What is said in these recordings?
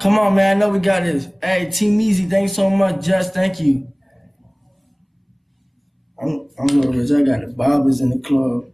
Come on, man. I know we got this. Hey, Team Easy, thanks so much. Just thank you. I'm, I'm rich. I got it. Bob is in the club.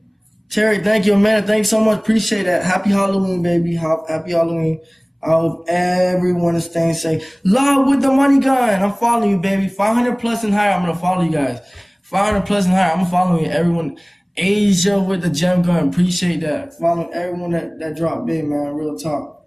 Terry, thank you, man. Thanks so much. Appreciate that. Happy Halloween, baby. Happy Halloween. I hope everyone is staying safe. Love with the money gun. I'm following you, baby. 500 plus and higher. I'm gonna follow you guys. 500 plus and higher. I'm following everyone. Asia with the gem gun. Appreciate that. Following everyone that, that dropped big, man. Real talk.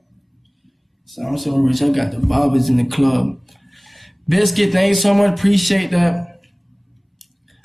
So I'm so rich. I got the bobbers in the club. Biscuit, thank you so much. Appreciate that.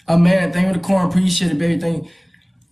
Amanda, thank you for the corn. Appreciate it, baby. Thank you.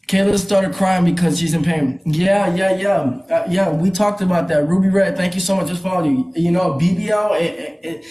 Kayla started crying because she's in pain. Yeah, yeah, yeah. Uh, yeah, we talked about that. Ruby Red, thank you so much. Just follow you. You know, BBL, it, it, it,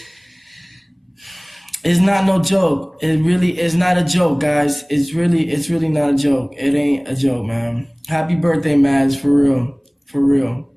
it's not no joke. It really is not a joke, guys. It's really, it's really not a joke. It ain't a joke, man. Happy birthday, Mads, for real. For real.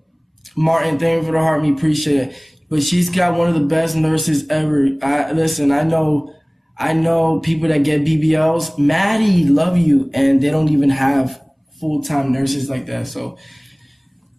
Martin, thank you for the heart. Me appreciate it. But she's got one of the best nurses ever. I listen. I know, I know people that get BBLs. Maddie, love you, and they don't even have full time nurses like that. So,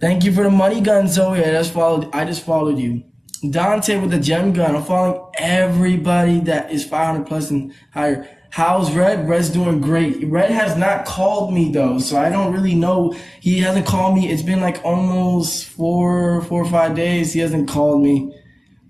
thank you for the money gun, Zoe. I just followed. I just followed you. Dante with the gem gun. I'm following everybody that is 500 plus and higher. How's Red? Red's doing great. Red has not called me though, so I don't really know. He hasn't called me. It's been like almost four, four or five days. He hasn't called me,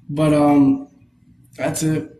but um, that's it.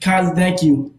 Kylie, thank you.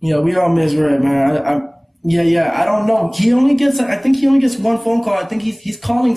Yeah, we all miss Red, man. I, I, yeah, yeah. I don't know. He only gets. I think he only gets one phone call. I think he's he's calling.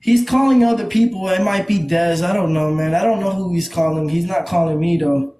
He's calling other people. It might be Dez. I don't know, man. I don't know who he's calling. He's not calling me though.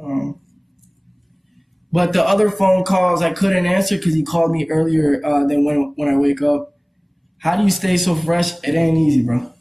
Um, but the other phone calls I couldn't answer because he called me earlier uh, than when when I wake up. How do you stay so fresh? It ain't easy, bro.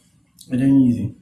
It ain't easy.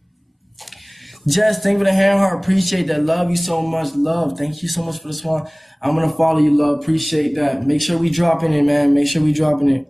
Jess, thank you for the hand heart. Appreciate that. Love you so much. Love. Thank you so much for the smile. I'm gonna follow you, love. Appreciate that. Make sure we dropping it, man. Make sure we dropping it.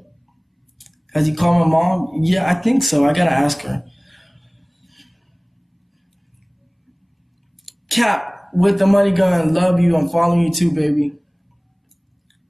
Has he called my mom? Yeah, I think so. I gotta ask her. Cap with the money gun. Love you. I'm following you too, baby.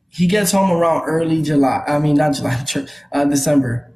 He gets home around early July. I mean, not July, uh, December.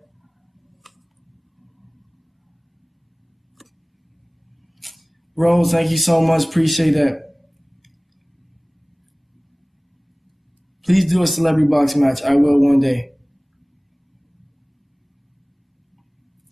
Rose, thank you so much. Appreciate that. Please do a celebrity box match. I will one day.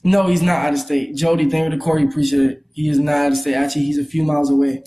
No, he's not out of state. Jody, thank you the Corey. Appreciate it. He is not out of state. Actually, he's a few miles away.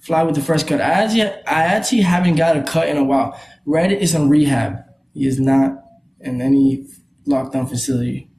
Fly with the fresh cut. I actually, I actually haven't got a cut in a while. Reddit is in rehab. He is not in any lockdown facility.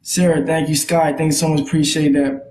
Sarah, thank you. Sky, thank you so much. Appreciate that.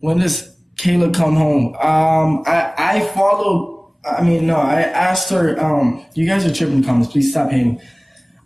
When does Kayla come home? Um, I I follow I mean, no, I asked her, um, you guys are tripping comments. Please stop hating.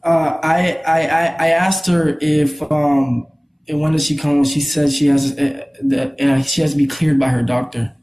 Uh, I, I, I asked her if, um, and when does she come? She said she has, uh, uh, she has to be cleared by her doctor.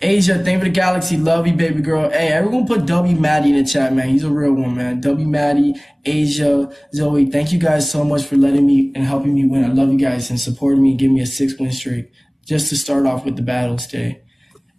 Asia, thank for the galaxy. Love you, baby girl. Hey, everyone put W Maddie in the chat, man. He's a real one, man. W Maddie, Asia, Zoe, thank you guys so much for letting me and helping me win. I love you guys and supporting me and giving me a six win streak just to start off with the battles today.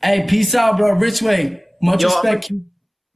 Hey, peace out, bro. Rich way. Much Yo, respect.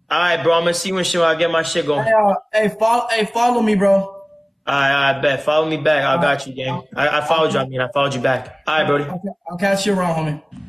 All right, bro. I'm gonna see you when show I get my shit going. Hey, uh, hey, follow, hey, follow me, bro. All right, I bet. Follow me back. I got you, gang. I, I followed you. I mean, I followed you back. All right, Brody. I'll catch you around, homie.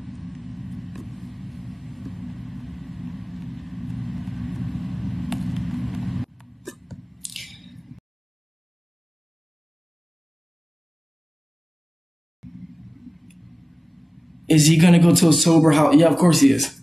Is he gonna go to a sober house? Yeah, of course he is.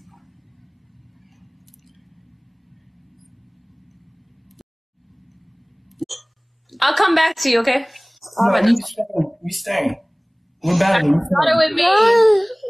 I'll come back to you, okay? No, you staying. You staying. We're battling. Daughter with me.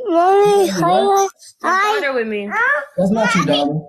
Mommy, hi. Daughter with me. That's not your daughter.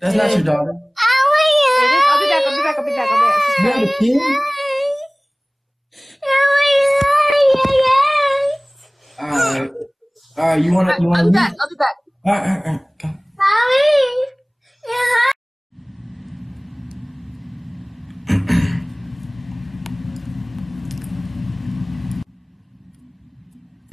That's not your daughter. I'll be back. I'll be back. I'll be back. I'll be back. All right, you want to? You want to? I'll be back. I'll be back. All right, all right, all right. Go. Mommy, yeah.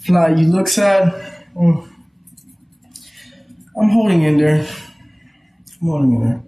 Fly, you look sad. Mm. I'm holding in there. I'm holding in there.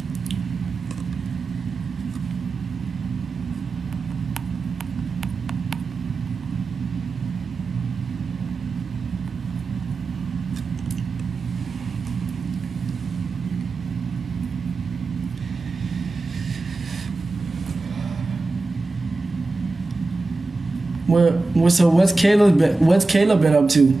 What, so what's Kayla been, what's Kayla been up to?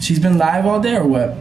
She's been live all day or what?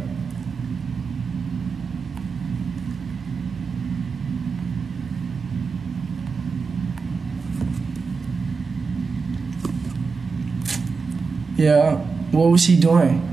Yeah, what was she doing?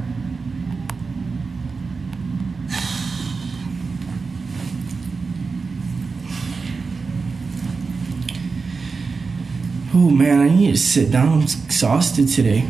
Man, I need to sit down. I'm exhausted today.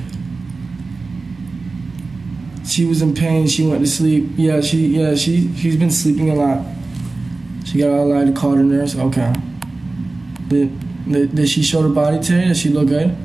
She was in pain. She went to sleep. Yeah, she yeah she she's been sleeping a lot. She got all night to call the nurse. Okay. Did, did, did she show her body today? Does she look good?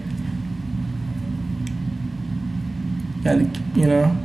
Gotta you know.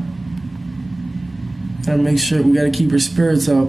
Gotta make sure we gotta keep her spirits up.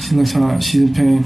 She looks hot. She's in pain.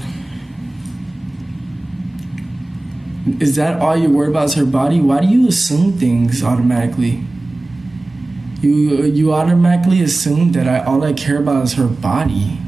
Is that all you worry about is her body? Why do you assume things automatically? You you automatically assume that I all I care about is her body.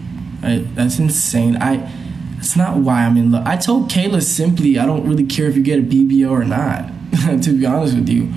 I, that's insane. I that's not why I'm in love. I told Kayla simply I don't really care if you get a BBL or not. to be honest with you,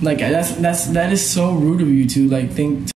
like that's that's that is so rude of you to like think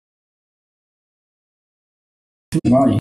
to body.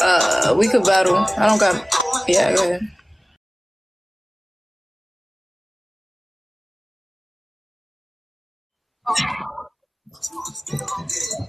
Uh, we could battle. I don't got. Yeah, go ahead.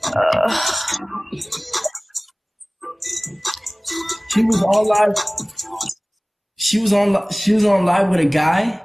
Uh, She was on live. She was on. She was on live with a guy.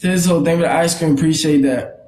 This whole thing with the ice cream. Appreciate that.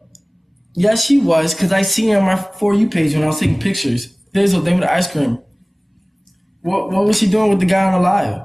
Yeah, she was because I seen her on my for you page when I was taking pictures. There's whole thing with the ice cream. What What was she doing with the guy on the live?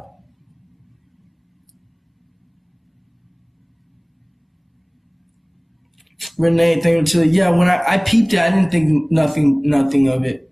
Renee, thank you, Chili. Yeah, when I, I peeped it, I didn't think nothing nothing of it.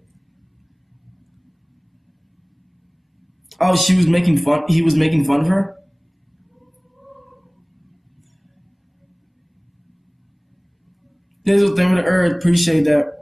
Oh, she was making fun. He was making fun of her. There's a thing with the earth. Appreciate that.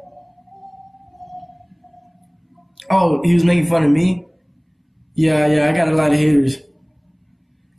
Oh, he was making fun of me. Yeah, yeah. I got a lot of haters.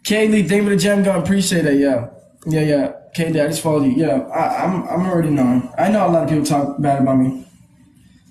Kaylee, thank you for the gem gun. Appreciate that. Yeah, yeah, yeah. Kaylee, I just followed you. Yeah, I, I'm I'm already known. I know a lot of people talk bad about me.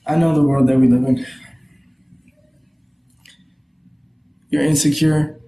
I know the world that we live in. You're insecure.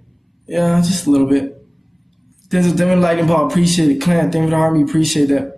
Yeah, just a little bit. There's a Demon Lightning Ball. Appreciate it. Clan, thank you for the army. Appreciate that.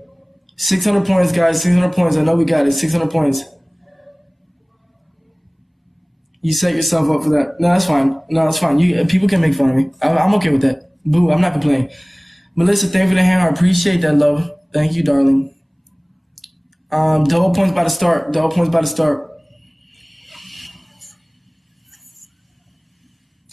600 points, guys. 600 points. I know we got it. 600 points. You set yourself up for that. No, that's fine. No, that's fine. You people can make fun of me. I'm, I'm okay with that. Boo. I'm not complaining. Melissa, thank you for the hand. I appreciate that, love. Thank you, darling. Um, double points by the start. Double points by the start.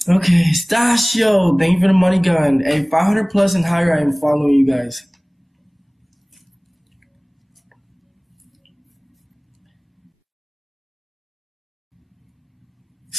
Okay, Stasio, thank you for the money gun. Hey, 500 plus and higher, I am following you guys.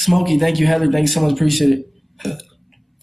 Smokey, thank you. Heather, thank you so much. Appreciate it.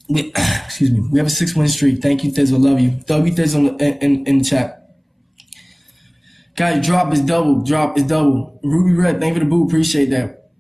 We, excuse me. We have a six win streak. Thank you, Thizzle. Love you. W Thizzle in, in, in the chat. Guys, drop is double. Drop is double. Ruby Red, thank you for the boo. Appreciate that.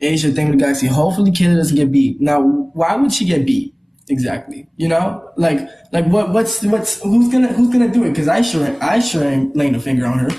Asia, thank you for the galaxy. Hopefully, Kayla doesn't get beat. Now, why would she get beat? Exactly. You know, like, like what, what's, what's, who's gonna, who's gonna do it? Because I sure, I sure ain't laying a finger on her.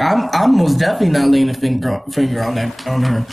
I'm, I'm most definitely not laying a finger, finger on that, on her.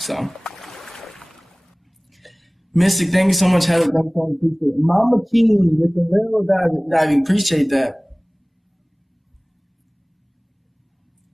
So. Mystic, thank you so much. Mama King with the little diving, diving. Appreciate that.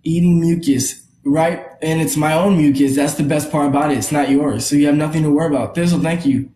Eating mucus. right? And it's my own mucus. That's the best part about it. It's not yours. So you have nothing to worry about. Thistle, thank you.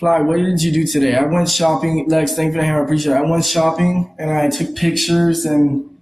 Fly, what did you do today? I went shopping. Lex, thank you for the hammer. I appreciate it. I went shopping and I took pictures and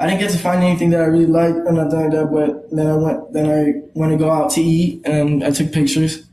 I didn't get to find anything that I really liked or nothing like that. But then I went, then I went to go out to eat and I took pictures.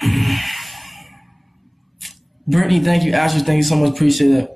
Brittany, thank you. Ashley, thank you so much. Appreciate it.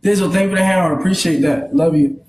Dizzle, thank you for the hammer. Appreciate that. Love you.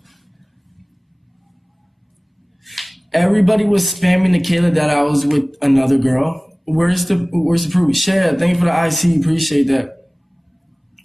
Everybody was spamming Nikayla that I was with another girl. Where's the where's the proof? Share. Thank you for the IC. Appreciate that.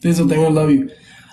Dizzle, thank you. I love you.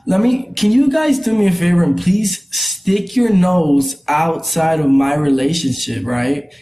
Let me. Can you guys do me a favor and please stick your nose outside of my relationship, right?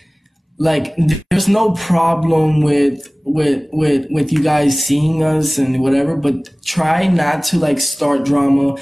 Like, there's no problem with with with with you guys seeing us and whatever, but try not to like start drama.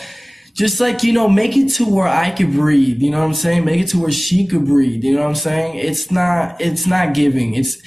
Just like you know, make it to where I could breathe. You know what I'm saying? Make it to where she could breathe. You know what I'm saying? It's not. It's not giving. It's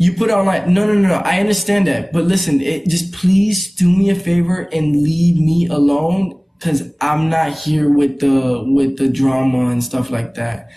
you put on like no no no no i understand that but listen it, just please do me a favor and leave me alone because i'm not here with the with the drama and stuff like that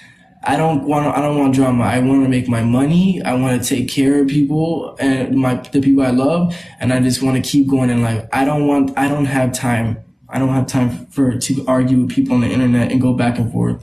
i don't want i don't want drama i want to make my money i want to take care of people and my the people i love and i just want to keep going in life i don't want i don't have time i don't have time for to argue with people on the internet and go back and forth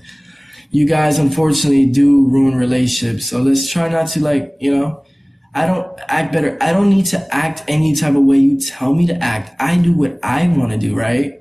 you guys unfortunately do ruin relationships so let's try not to like you know I don't act better. I don't need to act any type of way you tell me to act. I do what I want to do, right?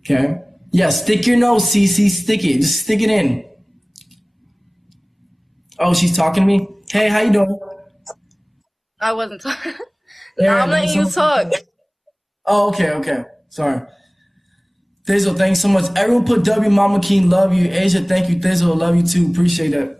Okay. Yeah, stick your nose, CC. Stick it. Just stick it in. Oh, she's talking to me. Hey, how you doing? I wasn't talking. Aaron, I'm letting you talk. Oh, okay, okay. Sorry. Thizzle, thanks so much. Everyone put W Mama King, love you. Asia, thank you. Thizzle, love you too. Appreciate that.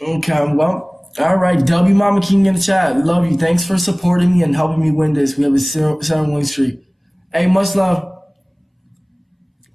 Okay, um, well, all right. W Mama King in the chat. Love you. Thanks for supporting me and helping me win this. We have a seven win streak. Hey, much love.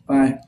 Bye.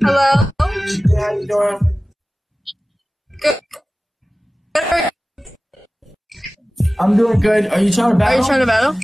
Hello. How you doing? Good. I'm doing good. Are you trying to battle? Are you trying to battle?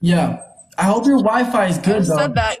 Yeah. I hope your Wi-Fi is good though. Said that.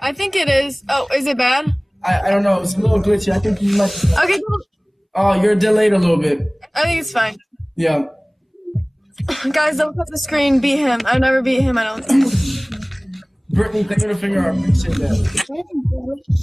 I think it is. Oh, is it bad? I, I don't know. It's a little glitchy. I think you might. Okay, Oh, you're delayed a little bit. I think it's fine. Yeah. Guys, don't cut the screen. Beat him. I've never beat him. I don't. Brittany, thank you for the finger. I appreciate that.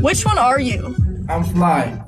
Which one are you? I'm fly.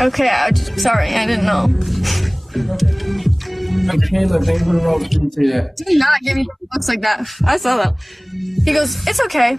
Okay, I just, sorry, I didn't know. Michaela, thank you for the roll. Appreciate that. Do not give me looks like that. I saw that. He goes, it's okay.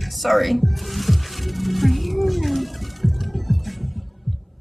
sorry.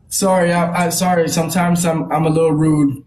Sorry, I, I sorry. Sometimes I'm I'm a little rude.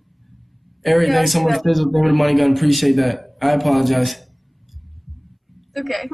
Eric, Yeah, thanks so much for the money gun. Appreciate that. I apologize. Okay.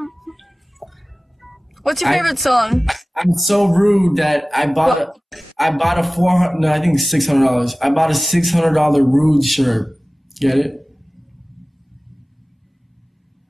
What's your I- favorite song? I'm so rude that I bought a I bought a four hundred no I think six hundred dollars. I bought a six hundred dollar rude shirt. Get it?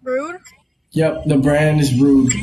Rude? Yep, the brand is rude.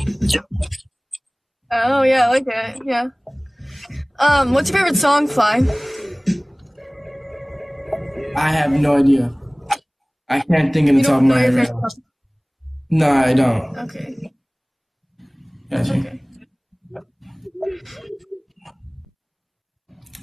Oh yeah, I like it. Yeah. Um, what's your favorite song, Fly? I have no idea. I can't think in the You top of my head right now. No, I don't. Okay. Gotcha. Okay.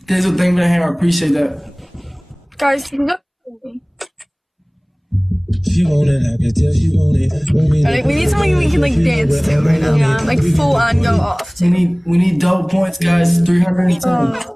There's a thing for the hammer. I appreciate that. Guys, can you go- If you want it, I can tell you want it. Want me Alright, we need something we can like dance to right now. Yeah. Like full on go off We to. need we need double points, guys. 310. Uh,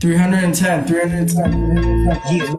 310. 310. 310. Yeah.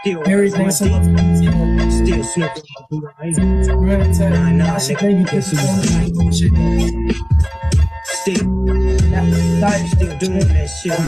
Still, Harry, thanks so much. still slipping through the ice. 310. Nah, nah, Ashley, thank you. nigga. Thank you. Appreciate that. Still, still doing that shit.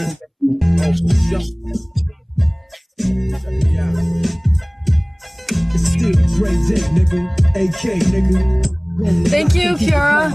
It's still J, nigga. AK, nigga. Thank you, Kiara.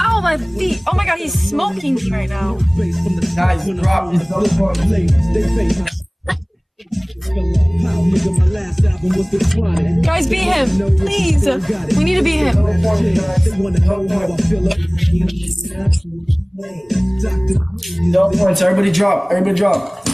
Ow, my feet. Oh my god, he's smoking me right now. Guys, drop this double part. Guys, beat him. Please. We need to beat him. No points. Everybody drop. Everybody drop.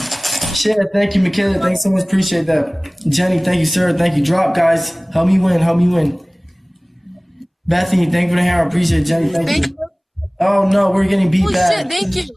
Share. Thank you, Michaela. Thanks so much. Appreciate that. Jenny, thank you, sir. Thank you. Drop, guys. Help me win. Help me win. Bethany, thank you for the hair. I appreciate it. Jenny. Thank, Thank you. you. Oh no, we're getting beat Holy back. shit, thank you.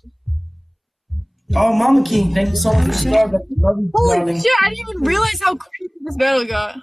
Oh, Mama King, thank you so much oh, for. I love you, Holy darling. shit, I didn't even realize how crazy this battle got.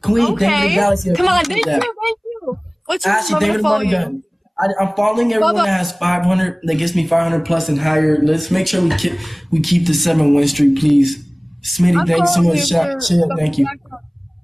Queen, thank you for Okay. galaxy. Come on, thank you, thank you. What's your Ashley, I'm thank gonna you for follow you. I, I'm following everyone that has 500, that gets me 500 plus and higher. Let's make sure we keep, we keep the seven win streak, please. Smitty, I'm thank you so much. Shaq, for thank you.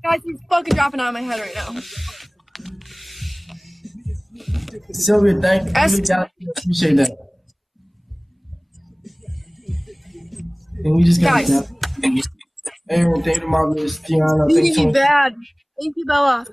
Guys, he's fucking dropping out of my head right now. Sylvia, thank you. The galaxy. Appreciate that. And we just got Guys. that. Aaron, thank you, Marvelous. Tiana, thank you bad. Thank you, Bella.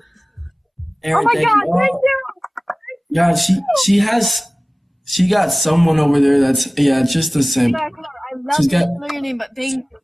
Aaron, Oh my thank god, you. thank you. God, she she has she got someone over there that's yeah, just a simp. I love She's got- know your name, but thank you.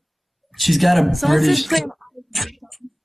She's got a Someone British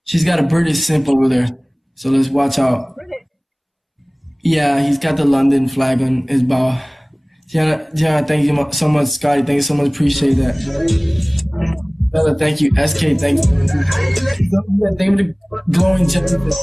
she's got a British simp over there. So let's watch out. Yeah, he's got the London flag on his bow. Gianna, Gianna, thank you so much. Scotty, thank you so much. Appreciate that. Bella, thank you. SK, thank you. Thank you for the glowing jellyfish.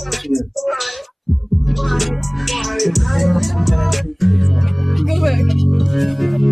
Go back.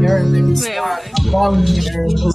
Aaron, thank you. Wait, wait. I'm following you, Aaron.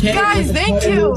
Kay, Guys, thank you.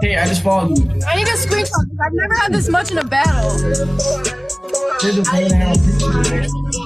Hey, I just followed you. I need a screenshot because I've never had this much in a battle. Here's a phone now.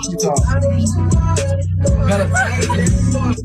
You talk. Bella,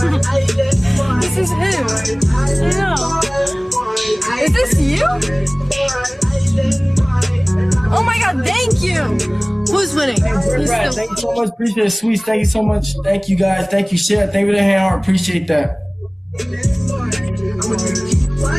This is him. I. Is this you? Oh my god, thank you. Who's winning? He's still- thank you so much. Appreciate it. Sweet. Thank you so much. Thank you guys. Thank you, Share. Thank you to the hand heart. Appreciate that. I,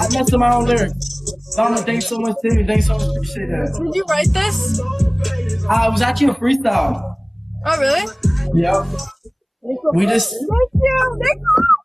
I messed up my own lyrics. Donna, thanks so much, Timmy. Thanks so much. Appreciate that. Did you write this? Uh, it was actually a freestyle. Oh, really? Yep. We just. Thank you. Thank you.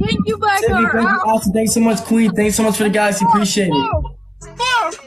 Thank you, Black Timmy, thank you, Austin. Thanks so much, Queen. Thanks so much for the guys. Appreciate it.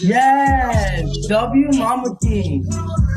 Yes, W Mama King.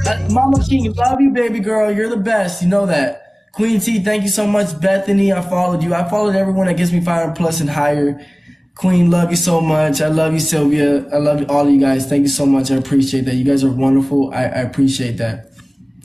Uh, Mama King, love you, baby girl. You're the best. You know that. Queen T, thank you so much. Bethany, I followed you. I followed everyone that gets me 500 plus and higher. Queen, love you so much. I love you, Sylvia. I love all of you guys. Thank you so much. I appreciate that. You guys are wonderful. I, I appreciate that.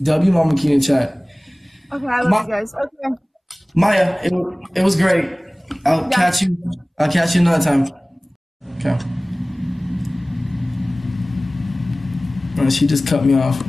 W Mama King in chat. Okay, I love Ma- you guys. Okay. Maya, it, it was great. I'll catch you. I'll catch you another time. Okay. She just cut me off.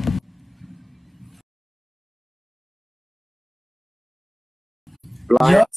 Yup.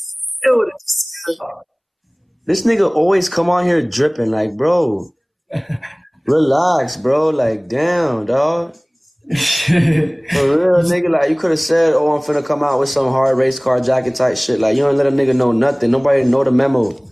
This nigga always come on here dripping, like, bro. Relax, bro. Like, damn, dog. For real, nigga. Like, you could have said, "Oh, I'm finna come out with some hard race car jacket type shit." Like, you don't let a nigga know nothing. Nobody know the memo.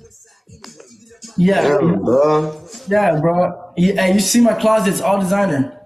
yeah, Damn, bro. yeah, bro. Yeah, hey, you see my closet? It's all designer.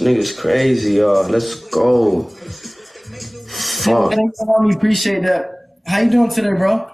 Nigga's crazy, y'all. Let's go. Fuck, Thanks having. Appreciate that. How you doing today, bro?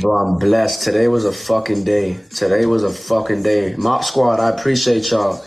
bro. I'm blessed. Today was a fucking day. Today was a fucking day. Mop Squad, I appreciate y'all.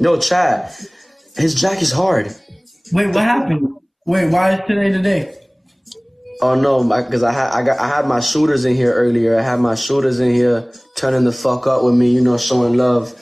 No, Chad. His jack is hard. Wait, what happened? Wait, why is today today? Oh no, because I had I got I had my shooters in here earlier. I had my shooters in here turning the fuck up with me, you know, showing love.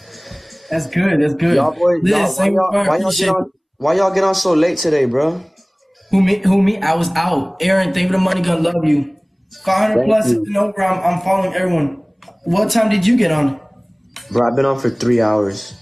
That's good. That's good. Y'all boys, Liz, y'all, why, y'all, why, y'all get on, why y'all get on so late today, bro? Who me? Who me? I was out. Aaron, thank you for the money. Gonna love you. 500 Thank plus you. and over. I'm, I'm following everyone. What time did you get on? Bro, I've been on for three hours.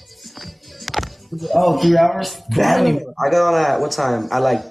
Oh, three hours. Damn. I got on at what time? At like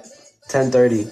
ten thirty.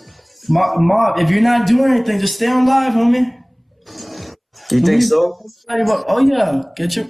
Mob, Mob, if you're not doing anything, just stay on live, homie. You think so? Tell you what- Oh yeah, get your.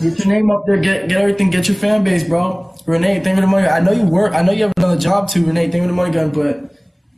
Get your name up there. Get get everything. Get your fan base, bro. Renee, thank you for the money. I know you work. I know you have another job too, Renee. Thank you for the money gun. But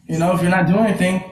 you know, if you're not doing anything,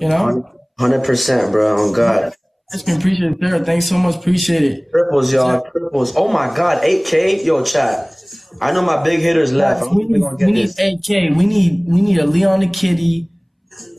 you know, Hundred percent, bro. On God. it's been appreciated. Sarah, thanks so much. Appreciate it. Triples, y'all. Triples. Oh my God. 8K. Yo, chat. I know my big hitters left. I'm We need, we need this. AK. We need we need a Leon the Kitty.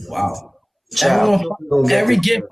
Wow. Chat. Every gift.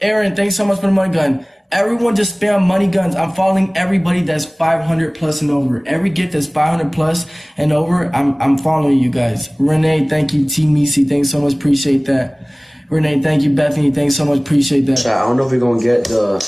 Aaron, thanks so much for the money gun. Everyone just spam money guns. I'm following everybody that's 500 plus and over. Every gift that's 500 plus and over, I'm I'm following you guys. Renee, thank you. T Misi, thanks so much. Appreciate that. Renee, thank you. Bethany, thanks so much. Appreciate that. Chat, I don't know if we're gonna get the,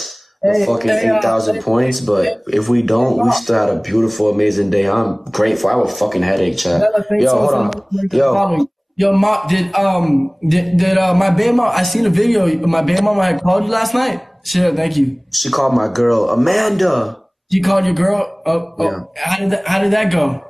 the Hey, fucking hey, uh, 8,000 hey, points, but if we don't, we still had a beautiful, amazing day. I'm grateful. I have a fucking headache, chat. Yo, hold on. Yo. Yo, ma, did um did, did uh my baby mom? I seen a video. My baby mama had called you last night. Sure, thank you. she called my girl, Amanda. You called your girl. Oh, oh, Yeah. how did that, how did that go?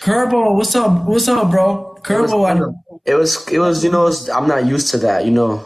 Curbo, what's up? What's up, bro? Curbo, I, It was, it was, you know, it's, I'm not used to that, you know.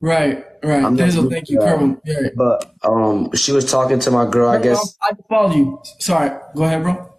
right, right. I'm Dizzle, thank you. Curbo. Yeah. But um, she was talking to my girl. I guess I followed you. Sorry, go ahead, bro.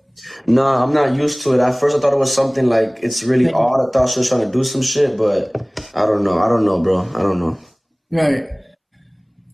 no, I'm not used to it. At first, I thought it was something like it's really Thank you. odd. I thought she was trying to do some shit, but I don't know. I don't know, bro. I don't know. Right.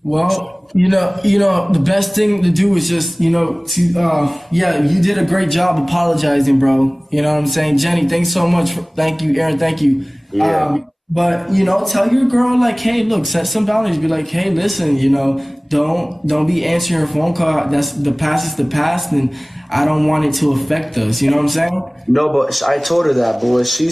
Well, you know, you know, the best thing to do is just, you know, to, uh, yeah, you did a great job apologizing, bro. You know what I'm saying? Jenny, thanks so much. For, thank you, Aaron. Thank you. Yeah. Um, but you know, tell your girl like, hey, look, set some boundaries. Be like, hey, listen, you know, don't don't be answering her phone call. That's the past is the past, and I don't want it to affect us. You know what I'm saying? No, but I told her that. But what she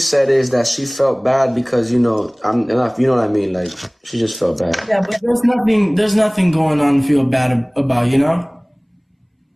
said is that she felt bad because you know I'm enough. You know what I mean? Like she just felt bad. Yeah, but there's nothing there's nothing going on to feel bad about. You know.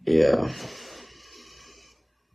Yeah,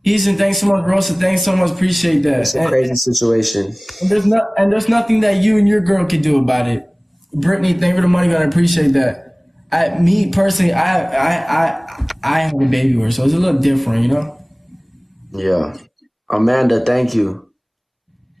Ethan, thanks so much, Rosa. Thanks so much. Appreciate that. it's a And, crazy situation. and there's not and there's nothing that you and your girl can do about it. Brittany, thank you for the money. Gonna appreciate that. I, me personally, I, I, I, I have a baby with so it's a little different, you know. Yeah, Amanda, thank you.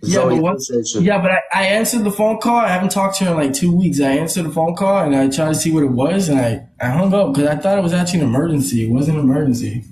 Yeah, Zoe, but what? Yeah, but I, I answered the phone call. I haven't talked to her in like two weeks. I answered the phone call and I tried to see what it was, and I, I hung up because I thought it was actually an emergency. It wasn't an emergency.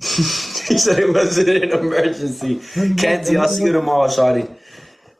he said it wasn't an emergency. Kenzie, I'll see you tomorrow, Shawty.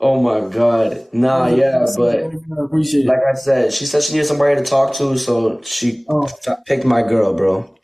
Oh my god. Nah, yeah, but appreciate like I said, she said she needed somebody to talk to, so she Oh. picked my girl, bro.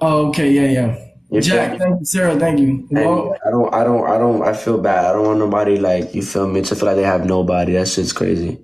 Oh, okay, yeah, yeah. You Jack, thank you, Sarah, thank you. Well, I don't, I don't, I don't, I feel bad. I don't want nobody like you feel me to feel like they have nobody. That shit's crazy.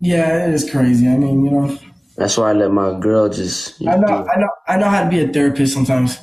yeah, it is crazy. I mean, you know, That's why I let my girl just. I know, I know, I know how to be a therapist sometimes.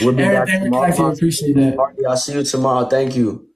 We'll be Aaron, back tomorrow. thank you, appreciate that. I'll see you tomorrow. Thank you.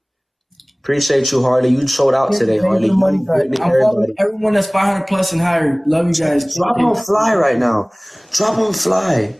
Appreciate you, Harley. You showed out today, Thank you Harley. money, You, guys. Brittany, I'm following everybody. everyone that's 500 plus and higher. Love you guys. Drop on fly right now. Drop on fly.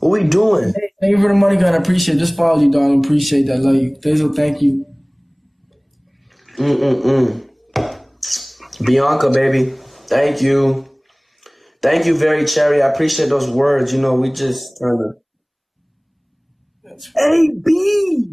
What we doing? Thank you for the money, gun. I appreciate it. Just follow you, darling. Appreciate that. Love you. Thazel, thank you. Mm-mm-mm. Bianca, baby. Thank you. Thank you, very cherry. I appreciate those words. You know, we just trying to. Hey, B.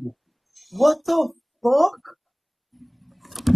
What the fuck?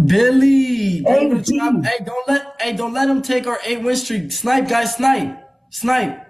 Billy. thank you for the Hey, drop. B. Hey, don't let hey, don't let him take our eight win streak. Snipe, guys, snipe. Snipe.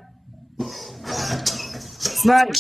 Snipe.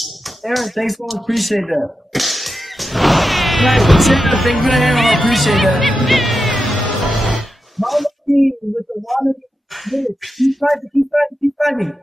Aaron, thanks so much. Appreciate that. Snipe, Sarah, thank you for the arrow. I appreciate that. With the water. Keep sniping, keep sniping, keep sniping.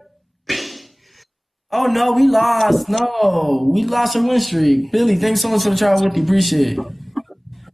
Oh no, we lost. No, we lost our win streak. Billy, thanks so much for the trial with you. Appreciate it.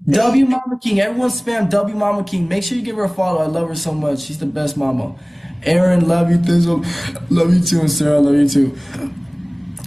W Mama King. Everyone spam W Mama King. Make sure you give her a follow. I love her so much. She's the best mama. Aaron, love you, Thizzle. Love you too, and Sarah, love you too.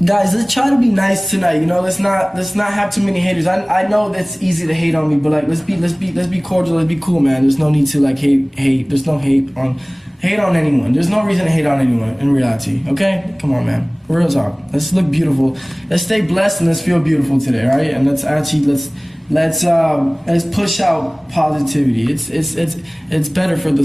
Guys, let's try to be nice tonight. You know, let's not let's not have too many haters. I I know that's easy to hate on me, but like let's be let's be let's be cordial. Let's be cool, man. There's no need to like hate hate. There's no hate on hate on anyone. There's no reason to hate on anyone in reality. Okay, come on, man. Real talk. Let's look beautiful. Let's stay blessed and let's feel beautiful today, all right? And let's actually let's let's um let's push out positivity. It's it's it's it's better for the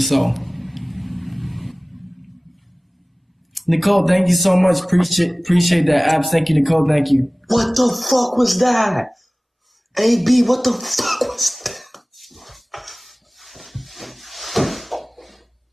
soul. Nicole, thank you so much. Appreciate appreciate that. Abs, thank you, Nicole. Thank you. What the fuck was that? AB, what the fuck was that?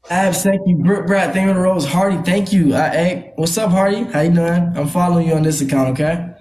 Abs, thank you. Britt Brat, thank you the rose. Hardy, thank you. Uh, hey, what's up, Hardy? How you doing? I'm following you on this account, okay?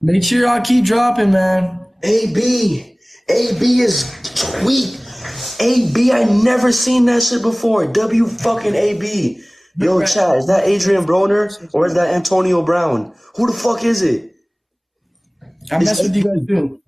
Make sure y'all keep dropping, man. AB, AB is tweet. AB, I never seen that shit before. W fucking AB. Yo, chat, is that Adrien Broner or is that Antonio Brown? Who the fuck is it? I mess with you guys too.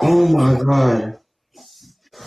Oh my god.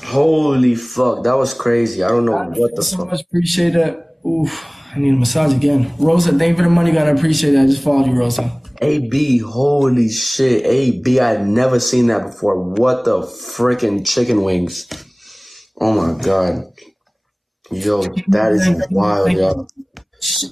Holy fuck, that was crazy. I don't know what the so fuck. much appreciate that. Oof, I need a massage again. Rosa, thank you for the money, gun. I appreciate that. I just followed you, Rosa. AB, holy shit. AB, I had never seen that before. What the freaking chicken wings? Oh my god. Yo, that is wild, yo.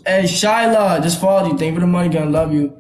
Hey, Shyla, just followed you. Thank you for the money, gun. Love you.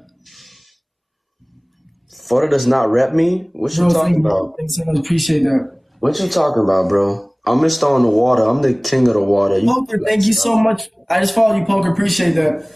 Photo does not rep me? What you Bro, talking thank about? Thanks so much. Appreciate that. What you talking about, bro? I'm Mr. on the water. I'm the king of the water. You- Poker, thank you so much. I just followed you, Poker. Appreciate that.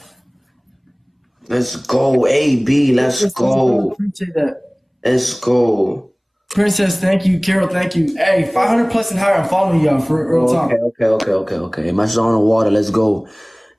Let's go, AB. Let's go. Appreciate that. Let's go. Princess, thank you. Carol, thank you. Hey, 500 plus and higher. I'm following y'all for real talk. Okay, okay, okay, okay, okay. My on the water. Let's go.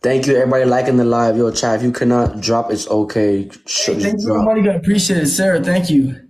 Thank you, everybody, liking the live. Yo, chat, if you cannot drop, it's okay. Should Thank you everybody. drop. Appreciate it. Sarah, thank you.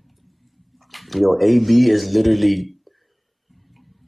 Yo, AB is literally,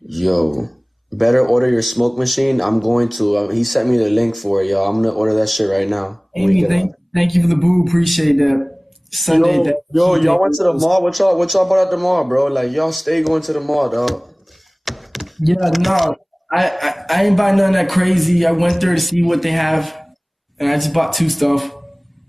yo, better order your smoke machine. I'm going to. Uh, he sent me the link for it, yo. I'm gonna order that shit right now. When we Amy, get thank. Thank you for the boo. Appreciate that. Sunday, Yo, thank yo, y'all went to the mall. What y'all, what y'all bought at the mall, bro? Like y'all stay going to the mall, dog. Yeah, no, I, I, I ain't buy none that crazy. I went there to see what they have, and I just bought two stuff.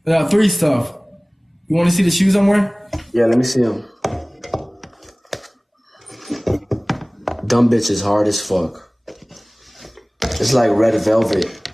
No, three stuff. You want to see the shoes I'm wearing? Yeah, let me see them. Dumb bitch is hard as fuck. It's like red velvet.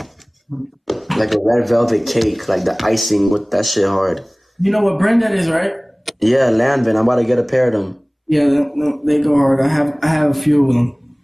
Like a red velvet cake. Like the icing with that shit hard. You know what brand that is, right? Yeah, Lanvin. I'm about to get a pair of them. Yeah, they, no, they go hard. I have I have a few of them.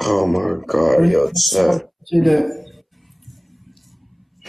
Oh my god, yo, chat.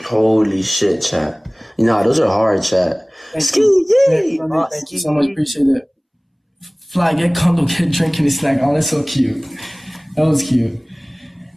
Holy shit, chat. You know, those are hard, chat. Thank Ski, you. yay! Thank Uh, you so much. Appreciate it. Fly, get condo, get drinking. It's like. Oh, that's so cute. That was cute.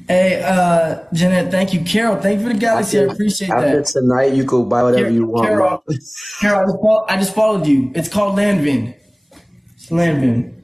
Hey, uh, Jeanette, thank you. Carol, thank you for the galaxy. I appreciate that. After that. tonight, you could buy whatever you want, Carol. Carol, I just, fol- I just followed you. It's called Lanvin. It's Lanvin.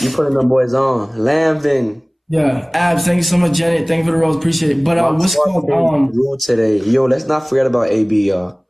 You putting them boys on. Lanvin. Yeah, abs. Thank you so much, Janet. Thank you for the rose. Appreciate it. But uh, what's called um, Rule today. Yo, let's not forget about AB, y'all.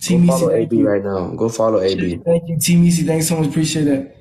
Team Go follow Easy? AB you. right now. Go follow AB. Thank you, Team Easy. Thanks so much. Appreciate it.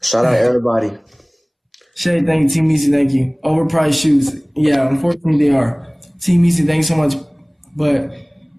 Shout out everybody. Shay, thank you. Team Easy, thank you. Overpriced shoes. Yeah, unfortunately they are. Team Easy, thanks so much. But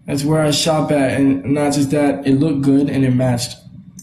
that's where I shop at. And not just that, it looked good and it matched.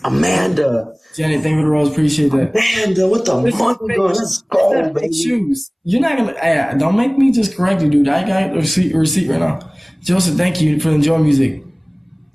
Amanda. Janet, thank you for the rose. Appreciate that. Amanda, what the fuck? Let's go, Fake baby. shoes. You're not gonna. Hey, don't make me just correct you, dude. I got a receipt, receipt right now. Joseph, thank you for enjoying music.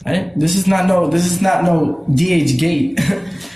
Hey, this is not no. This is not no DHgate.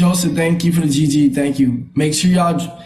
Joseph, thank you for the GG. Thank you. Make sure y'all,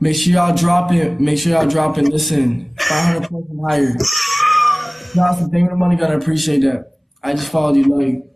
make sure y'all drop it. Make sure y'all drop it. Listen, 500 plus and higher. Johnson, thank you for the money. I appreciate that. I just followed you. Love you.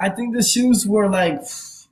I think the shoes were like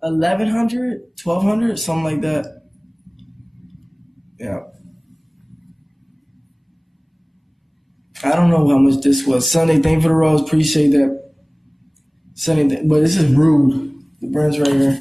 1100 1200 something like that. Yeah. I don't know how much this was. Sunday, thank you for the rose. Appreciate that. Sunday, but this is rude. The brand's right here.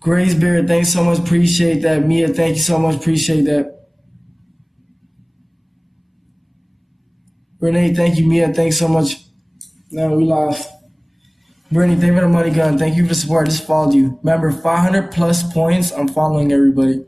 Grace Bear, thanks so much. Appreciate that. Mia, thank you so much. Appreciate that. Renee, thank you. Mia, thanks so much. Now we lost. Brittany, thank you for the money gun. Thank you for the support. I just followed you. Remember, 500 plus points. I'm following everybody.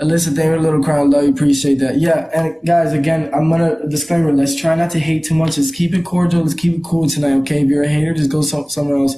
Alyssa, thank you for the little crown. Love you. Appreciate that. Yeah, and guys, again, I'm gonna disclaimer. Let's try not to hate too much. Let's keep it cordial. Let's keep it cool tonight. Okay, if you're a hater, just go some, somewhere else.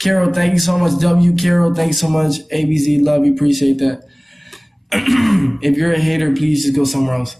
Carol, thank you so much. W, Carol, thanks so much. ABZ, love you. Appreciate that. if you're a hater, please just go somewhere else.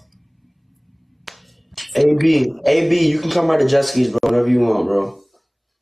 AB, AB, you can come by to jet skis, bro, whenever you want, bro.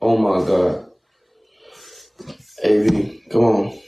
Oh my god. AB, come on.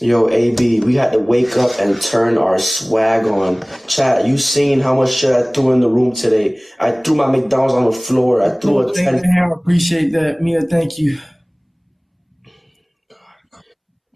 Yo, AB, we had to wake up and turn our swag on. Chat, you seen how much shit I threw in the room today? I threw my McDonald's on the floor. I threw a Thank 10. you, I appreciate that. Mia, thank you.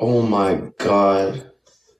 Oh my god.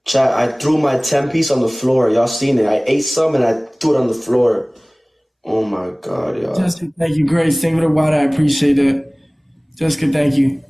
Chat, I threw my 10 piece on the floor. Y'all seen it. I ate some and I threw it on the floor. Oh my god, y'all. Jessica, thank you. Grace, thank you for the water. I appreciate that. Jessica, thank you.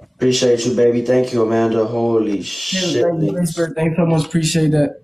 Appreciate you, baby. Thank you, Amanda. Holy shit. Thank you, Grace. Thanks so much. Appreciate that.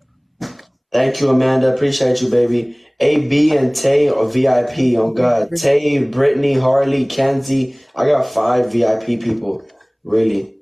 Thank you, Amanda. Appreciate you, baby. AB and Tay are VIP. Oh God, Tay, Brittany, Harley, Kenzie. I got five VIP people. Really.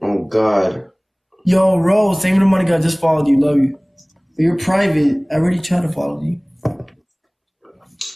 Oh God. Yo, Rose, thank you the money. God, just followed you. Love you. But you're private. I already tried to follow you.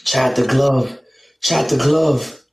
Chat the glove. Chat the glove.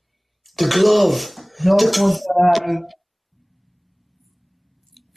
The glove. No points um,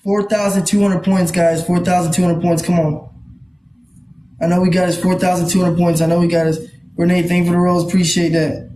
4,200 points, guys. 4,200 points. Come on. I know we got us 4,200 points. I know we got us. Renee, thank you for the rose. Appreciate that.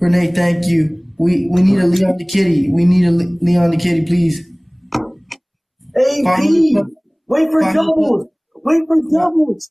Renee, thank you. We we need a Leon the Kitty. We need a Leon the Kitty, please. AB. Wait for doubles. Wait for doubles.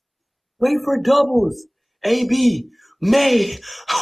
Wait for doubles. AB. May.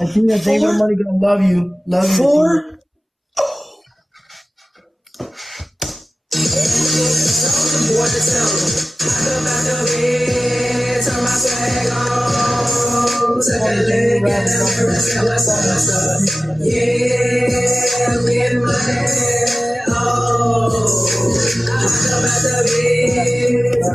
Athena, thank you for the money. God, love you. Love you. Athena. Four.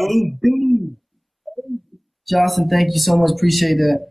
AB. Johnson, thank you so much. Appreciate that.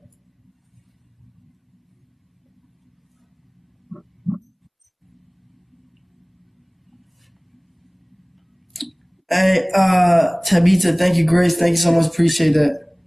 Hey, uh, Tabitha, thank you. Grace, thank you so much. Appreciate that.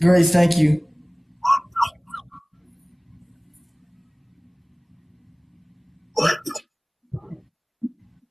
Grace, thank you.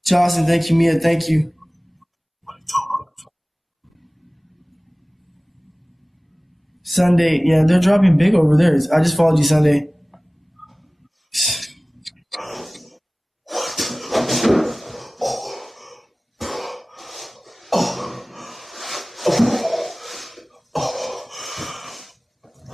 Johnson, thank you. Mia, thank you. Sunday, yeah, they're dropping big over there. I just followed you Sunday.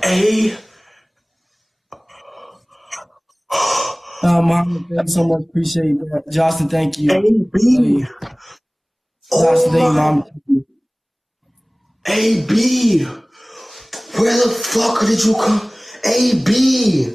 A. Uh, Mom, thank you so much. Appreciate that. Justin, thank you. AB. you. Justin, thank you, Oh. Mom. Thank you. Where the fuck did you come? AB.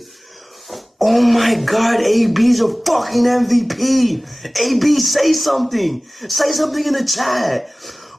Oh my god, AB's a fucking MVP. AB, say something. Say something in the chat.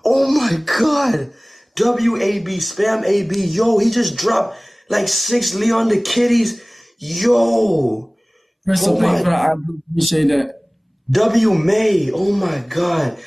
Oh my god. WAB, spam AB. Yo, he just dropped like six Leon the Kitties. Yo. Crystal, Oh my- I appreciate that. W May. Oh my god.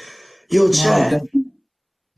Yo, chat. you.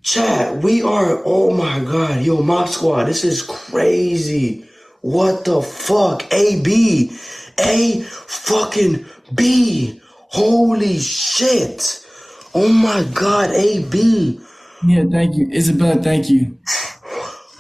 Chat, we are, oh my god, yo, Mob Squad, this is crazy. What the fuck? A, B, A, fucking B. Holy shit. Oh my god, A, B. Yeah, thank you. Isabella, thank you.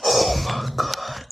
Oh my god.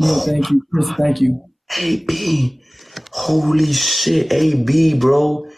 Yeah, thank you. Chris, thank you. A, B. Holy shit, A, B, bro.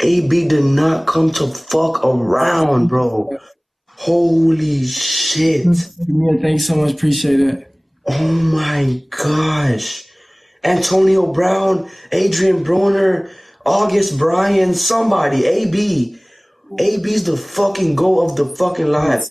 A, B did not come to fuck around, bro. Holy shit. Mm-hmm. Yeah, thank you so much. Appreciate it. Oh my gosh. Antonio Brown, Adrien Broner, August Bryan, somebody, AB. AB's the fucking goal of the fucking life.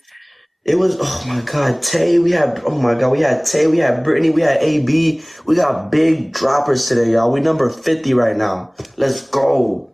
It was, oh my God, Tay, we had, oh my God, we had Tay, we had Brittany, we had AB. We got big droppers today, y'all. We number 50 right now. Let's go.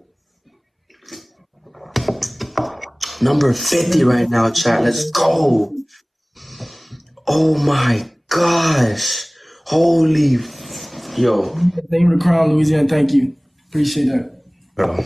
Number 50 right now, chat. Let's go. Oh my gosh. Holy, f- yo. Thank you for the crown, Louisiana. Thank you. Appreciate that. Bro.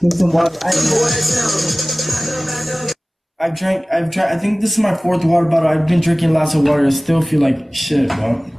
Drink some water. I, I've drank. I've tried. I think this is my fourth water bottle. I've been drinking lots of water. I still feel like shit, bro.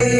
Thank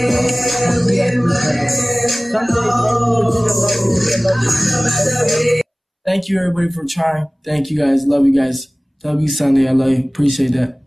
you, everybody, for trying. Thank you, guys. Love you guys. W Sunday. I love you. Appreciate that.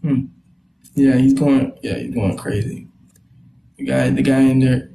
Hmm. Yeah, he's going. Yeah, he's going crazy. The guy, the guy in there.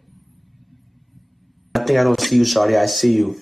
I think I don't see you, Shawty. I see you.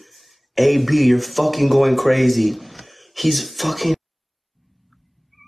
AB, you're fucking going crazy. He's fucking.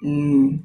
Mm.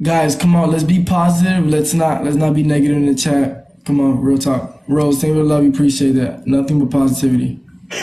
Guys, come on. Let's be positive. Let's not. Let's not be negative in the chat. Come on, real talk. Rose, thank you for love. You appreciate that. Nothing but positivity.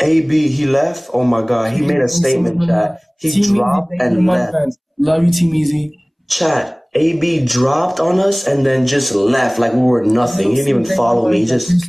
AB, he left. Oh my god, he made a statement, chat. He Team dropped thank you for the and left. guys. Love you, Team Easy. Chat. AB dropped on us and then just left like we were nothing. He didn't even follow me. He just,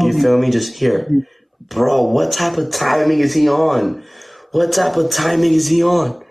you feel me? Just here. Bro, what type of timing is he on? What type of timing is he on?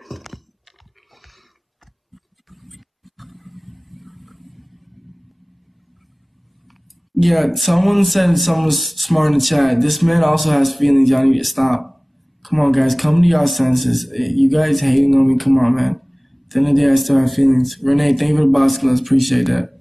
Yeah, someone said someone was smart in the chat. This man also has feelings. Y'all need to stop. Come on, guys. Come to y'all senses. Eh, You guys hating on me. Come on, man. At the end of the day, I still have feelings. Renee, thank you for the box gloves. Appreciate that.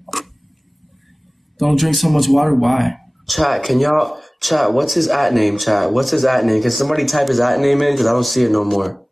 Don't drink so much water. Why? Chat, can y'all, chat, what's his at name, chat? What's his at name? Can somebody type his at name in? Because I don't see it no more.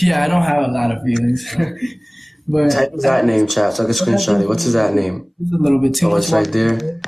Yeah, I don't have a lot of feelings. but Type his at name, chat, so I can screenshot it. What's his at name? it's a little bit too Oh, much it's right there.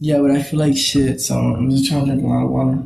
Yeah, but I feel like shit, so I'm just trying to drink a lot of water.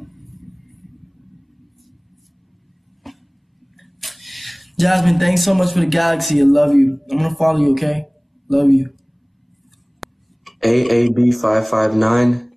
Jasmine, thanks so much for the galaxy. I love you. I'm gonna follow you, okay? Love you. AAB559.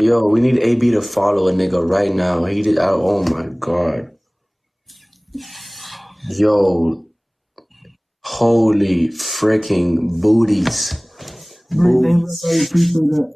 Yo, we need AB to follow a nigga right now. He did, oh my god. Yo, holy freaking booties. Bro, thanks, I appreciate that.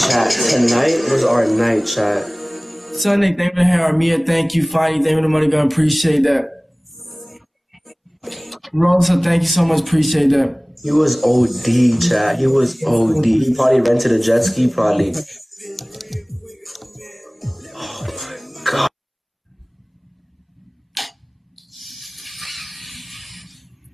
Chat, tonight was our night, chat. Sunday, thank you for hair. Mia, thank you. Finally, thank you for the money. Gonna appreciate that. Rosa, thank you so much. Appreciate that. He was OD, chat. He was OD. He probably rented a jet ski, probably.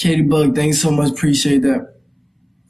Katie Bug, thanks so much. Appreciate that.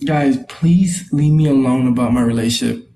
Guys, please leave me alone about my relationship.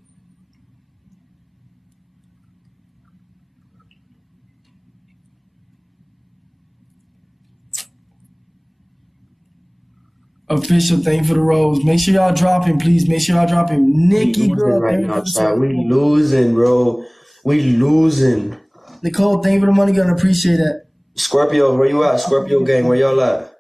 Official, thank you for the rose. Make sure y'all drop him, please. Make sure y'all drop him. Nikki, girl, right now. We losing, bro. We losing. Nicole, thank you for the money. Gonna appreciate that. Scorpio, where you at? Scorpio gang, where y'all at?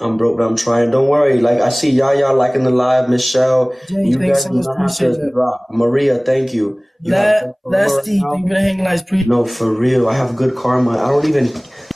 I'm broke, but I'm trying. Don't worry. Like I see y'all, y'all liking the live. Michelle, James, you guys so do much. not have Appreciate to drop. Maria, thank you. You That, that's karma right Steve. now? Thank you hanging lights. Pre- No, for real. I have good karma. I don't even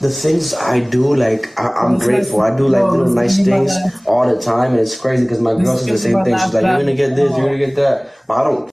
the things I do. Like I, I'm It's grateful. I do like no, little nice things all the time, and it's crazy because my girl says the same thing. She's like, "You're gonna get this. You're gonna get that." But I don't.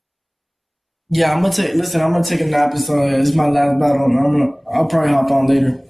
Yeah, I'm gonna take. Listen, I'm gonna take a nap and stuff. Uh, it's my last battle. I'm gonna. I'll probably hop on later.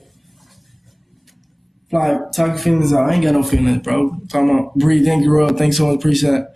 Like talking feelings out. I ain't got no feelings, bro. Talking about breathe. Thank you, bro. Thanks so much. Appreciate that.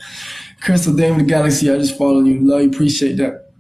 Crystal, David, the Galaxy. I just followed you. Love you. Appreciate that.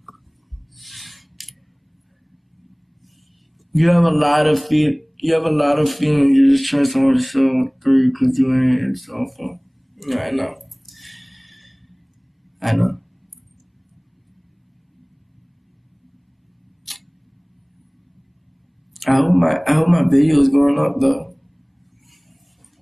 You have a lot of feel. You have a lot of feelings. You're just trying someone to show through because you ain't. It's awful. Yeah, I know. I know. I hope my I hope my video is going up though.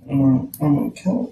I'm I'm okay.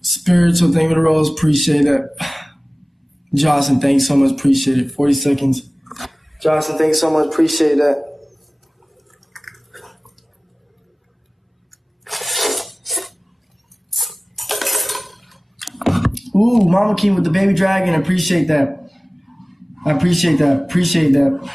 Spiritual thing with the rose, appreciate that. Johnson, thanks so much, appreciate it. 40 seconds. Johnson, thanks so much, appreciate that. Mama King with the baby dragon. Appreciate that. I appreciate that. Appreciate that.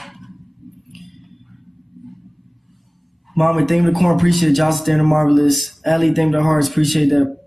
Mama, thank you the corn. Appreciate thank the marvelous. Ellie, thank you the hearts. Appreciate that.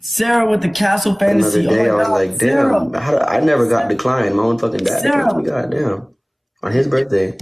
Sarah with the Castle Another day, I oh my was God, like, Sarah. "Damn, how do, I never got declined." My own fucking dad declined me. Goddamn, on his birthday.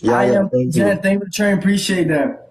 Yeah, I yeah, am. thank Jen, you. thank you for the train. Appreciate that.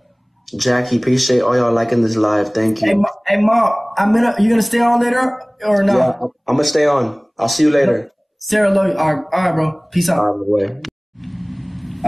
Jackie, appreciate all y'all liking this live. Thank Hey, you. Ma, hey, mom, I'm gonna. You gonna stay on later or no? Yeah, I'm gonna stay on. I'll see you later. Sarah, love you. All right, all right, bro. Peace out. On the way.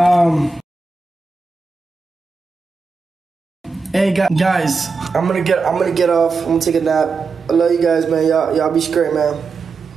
Um. Hey guys, I'm gonna get. I'm gonna get off. I'm gonna take a nap. I love you guys, man. Y'all, y'all be straight, man.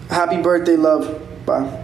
Happy birthday, love. Bye.